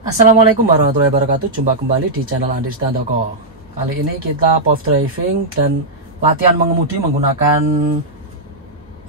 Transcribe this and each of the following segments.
Assalamualaikum warahmatullahi wabarakatuh. Jumpa kembali di channel Andi Toko Kali ini kita off driving dan latihan mengemudi menggunakan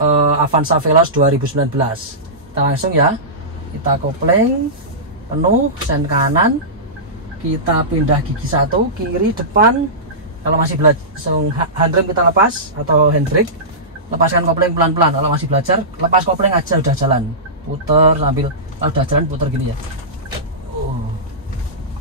uh, Avanza Veloz 2019 Kita langsung ya. Kita kopling penuh sen kanan. Kita pindah gigi satu kiri depan. Kalau masih belajar handrem kita lepas atau handbrake Lepaskan kopling pelan-pelan. Kalau masih belajar lepas kopling aja udah jalan. Puter sambil kalau udah jalan puter gini ya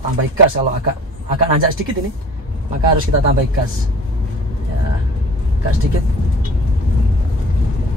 tambah gas kalau agak agak nanjak sedikit ini maka harus kita tambah gas. Ya agak sedikit.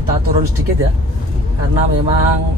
Kita turun sedikit ya karena memang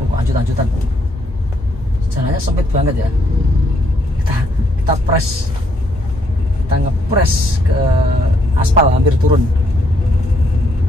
oh, anjut-anjutan. Jalannya sempit banget ya. Kita kita press. Kita ngepres ke aspal hampir turun.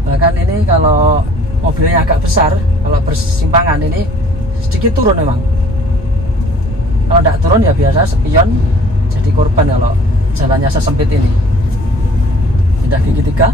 Bahkan ini kalau mobilnya agak besar kalau persimpangan ini sedikit turun memang kalau tidak turun ya biasa spion jadi korban kalau jalannya sesempit ini. Pindah gigi tiga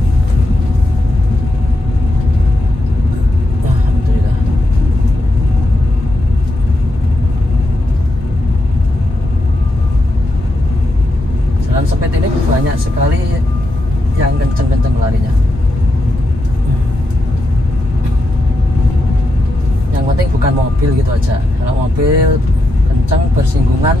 mobil gitu aja. Kalau mobil kencang bersinggungan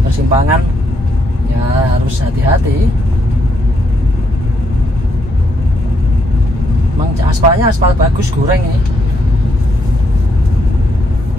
persimpangan ya harus hati-hati. Emang aspalnya aspal bagus goreng ini.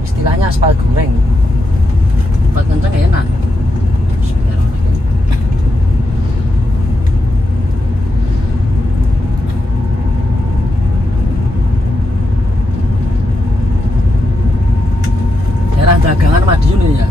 Istilahnya aspal goreng. Buat kencang enak dagangan Madiun ini ya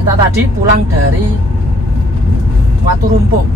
kita tadi pulang dari Watu Rumpuk.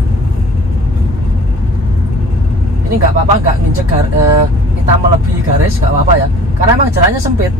Ini nggak apa-apa nggak nginjek eh, kita melebihi garis nggak apa-apa ya. Karena emang jalannya sempit.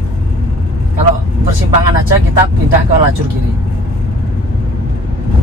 Kalau persimpangan aja kita pindah ke lajur kiri.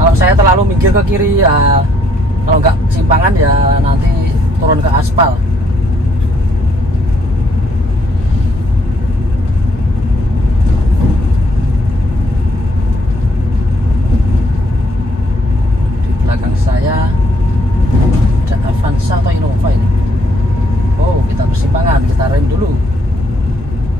Kalau saya terlalu minggir ke kiri ya kalau nggak simpangan ya nanti turun ke aspal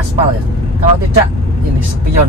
aspal ya kalau tidak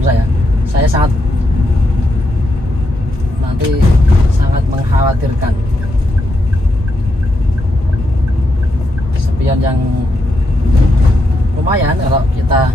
spion saya. Saya sangat nanti sangat mengkhawatirkan. Spion yang lumayan kalau kita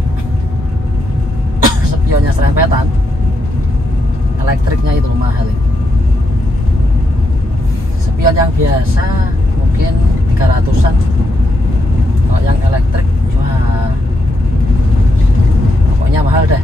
spionnya serempetan elektriknya itu mahal. Spion yang biasa mungkin 300an kalau yang elektrik wah pokoknya mahal deh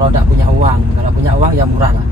kalau tidak punya uang kalau punya uang ya murah lah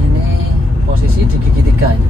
ini posisi di gigi tiga ini.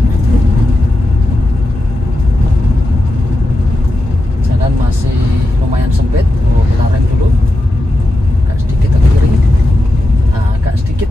jalan masih lumayan sempit oh kita rem dulu agak sedikit ke kiri nah, agak sedikit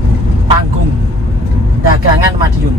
Panggung dagangan Madiun.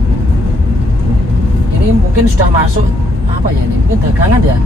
Ini mungkin sudah masuk apa ya ini? Mungkin dagangan ya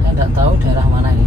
saya tidak tahu daerah mana ini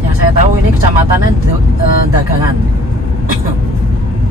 yang saya tahu ini kecamatannya eh, dagangan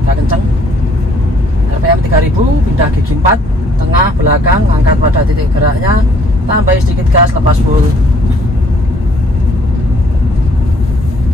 nggak kenceng RPM 3000 pindah gigi 4 tengah belakang angkat pada titik geraknya tambah sedikit gas lepas full.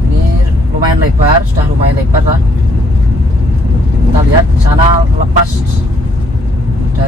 Ini lumayan lebar sudah lumayan lebar lah. Kita lihat sana lepas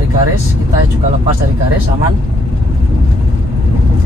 garis kita juga lepas dari garis aman.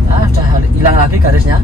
Ya sudah hilang lagi garisnya.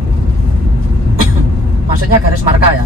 Maksudnya garis marka ya?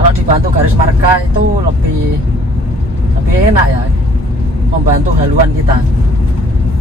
Kalau dibantu garis marka itu lebih lebih enak ya membantu haluan kita.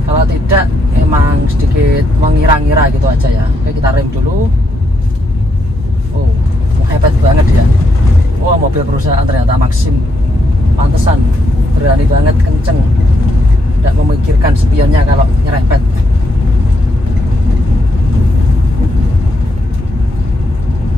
Kalau tidak emang sedikit mengira-ngira gitu aja ya. Oke kita rem dulu. Oh hebat banget dia wah mobil perusahaan ternyata Maxim. Pantesan berani banget kenceng. Tidak memikirkan spionnya kalau nyerempet.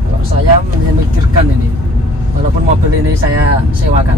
Kalau saya memikirkan ini walaupun mobil ini saya sewakan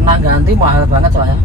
pernah ganti mahal banget soalnya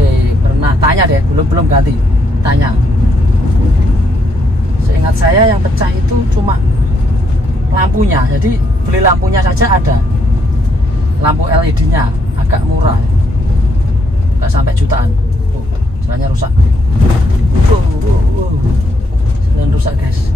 eh pernah. Tanya deh belum belum ganti. Tanya. Seingat saya yang pecah itu cuma lampunya. Jadi beli lampunya saja ada. Lampu LED nya agak murah. Nggak sampai jutaan. Oh, jalannya rusak. Oh, oh, oh. rusak guys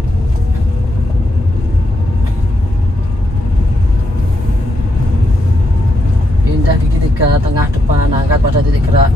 pindah gigi tiga tengah depan angkat pada titik gerak.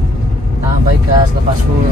Tambah gas lepas full.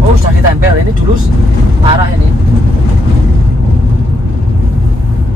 Oh sudah ditempel. Ini dulu arah ini.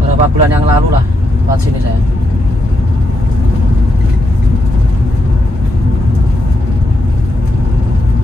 Beberapa bulan yang lalu lah lewat sini saya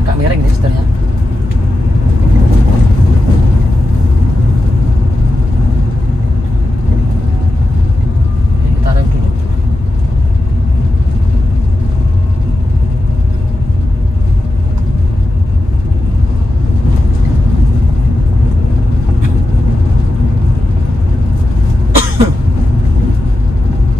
agak miring nih setelahnya kita rem dulu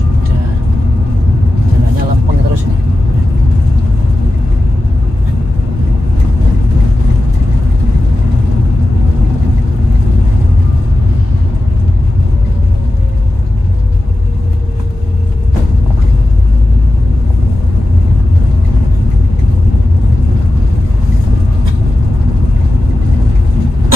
sudah jalannya lempeng terus ini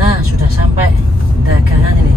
Nah, sudah sampai dagangan ini.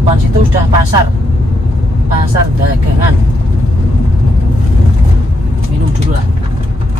Depan situ sudah pasar. Pasar dagangan. Minum dulu lah.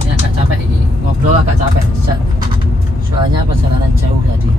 Ini agak capek ini. Ngobrol agak capek. So- Soalnya perjalanan jauh tadi.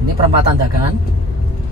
Ini perempatan dagangan.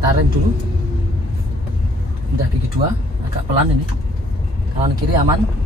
Tarik dulu. Pindah gigi dua, agak pelan ini. Kanan kiri aman.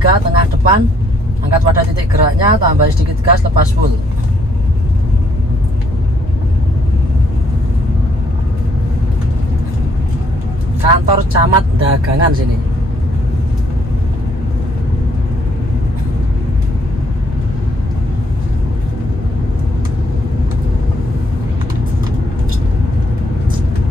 Pindah gigi tiga, tengah depan. Angkat pada titik geraknya, tambah sedikit gas, lepas full. Kantor camat dagangan sini.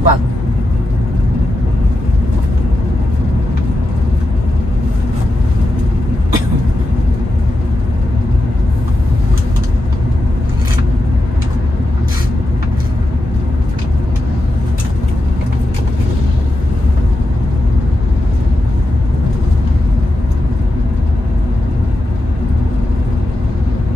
pag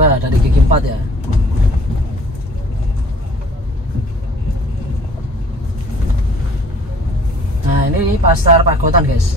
4 ya. Nah ini pasar pagotan guys.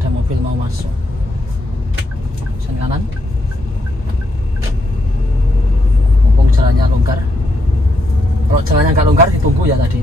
Ada mobil mau masuk. Sen kanan. Mumpung jalannya longgar. Kalau jalannya nggak longgar ditunggu ya tadi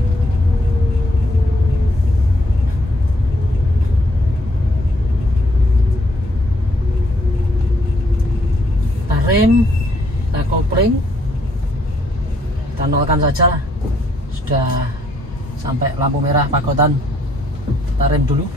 kita rem kita kopling kita nolkan saja sudah sampai lampu merah pagotan. Kita rem dulu